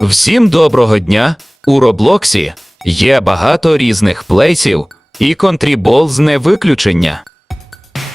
Всім доброго дня! У Роблоксі є багато різних плейсів, і контрібол не виключення.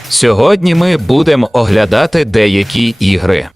Сьогодні ми будемо оглядати деякі ігри.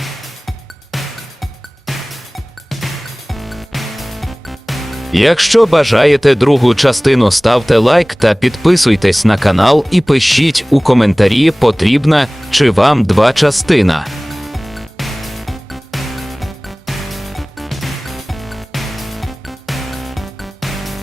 Якщо бажаєте другу частину, ставте лайк та підписуйтесь на канал і пишіть у коментарі, потрібна чи вам два частина.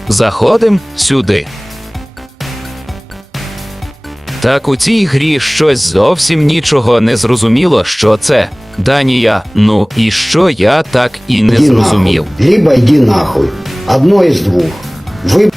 Заходим сюди. Так у цій грі щось зовсім нічого не зрозуміло, що це. Данія, ну і що я так і не Иди зрозумів. нахуй, либо иди нахуй. Одно из двух. Вы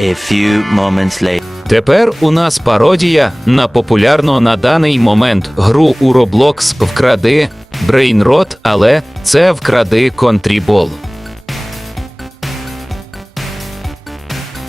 A few moments later. Тепер у нас пародія на популярну на даний момент гру у Roblox вкради Brainrot, але це вкради контрібол.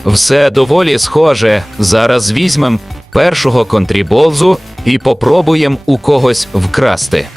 Все доволі схоже. Зараз візьмем першого контріболзу і попробуємо у когось вкрасти.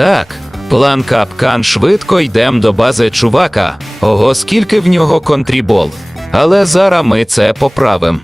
Так, план капкан швидко йдем до бази чувака. Ого, скільки в нього контрібол. Але зараз ми це поправим.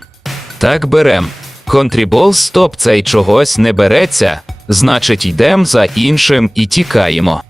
Так берем. Контрібол стоп цей чогось не береться, значить йдем за іншим і тікаємо.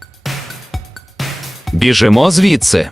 Біжимо звідси.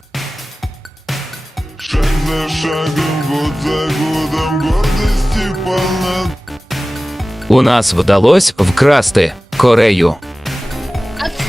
У нас вдалося вкрасти Корею.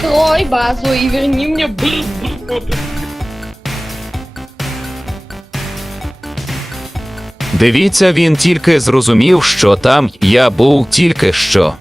Открой базу и верни мне Дивіться, він тільки зрозумів, що там я був тільки що.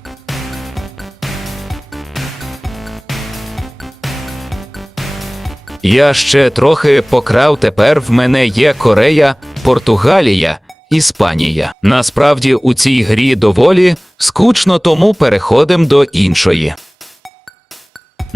Я ще трохи покрав, тепер в мене є Корея, Португалія, Іспанія. Насправді у цій грі доволі скучно, тому переходимо до іншої.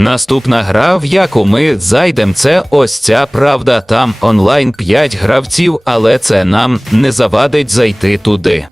Наступна гра, в яку ми зайдемо, це ось ця правда. Там онлайн 5 гравців, але це нам не завадить зайти туди.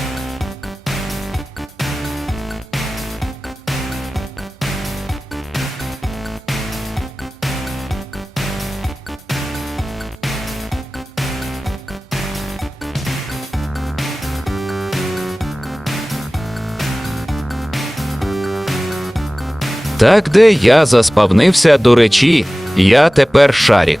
Так, де я заспавнився до речі, я тепер шарік.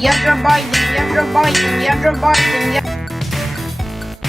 Я Джо Байден, я Джо Байден, я Джо Байден, я...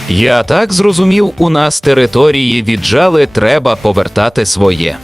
Я так зрозумів, у нас території віджали, треба повертати своє.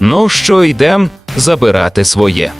Ну що, йдем забирати своє.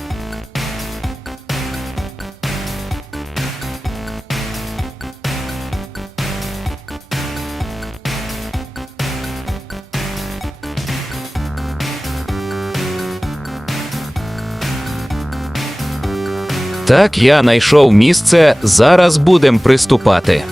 Так, я знайшов місце, зараз будем приступати.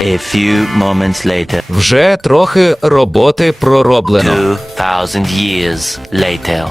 A few moments later. Вже трохи роботи пророблено. 2000 years later.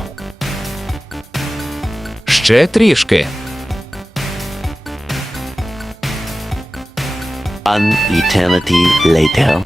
Ще трішки. An eternity later.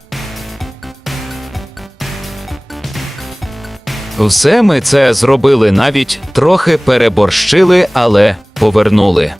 Все ми це зробили, навіть трохи переборщили, але повернули.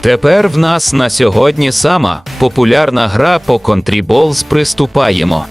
Тепер в нас на сьогодні сама популярна гра по контрібол з приступаємо.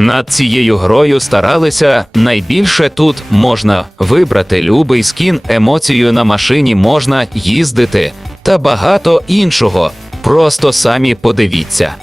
Над цією грою старалися найбільше тут можна вибрати любий скін, емоцію на машині можна їздити та багато іншого. Просто самі подивіться.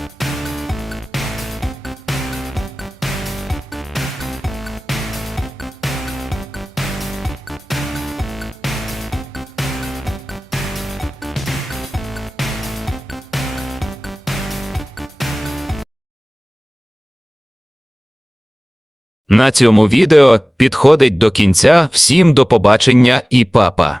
На цьому відео підходить до кінця. Всім до побачення і папа.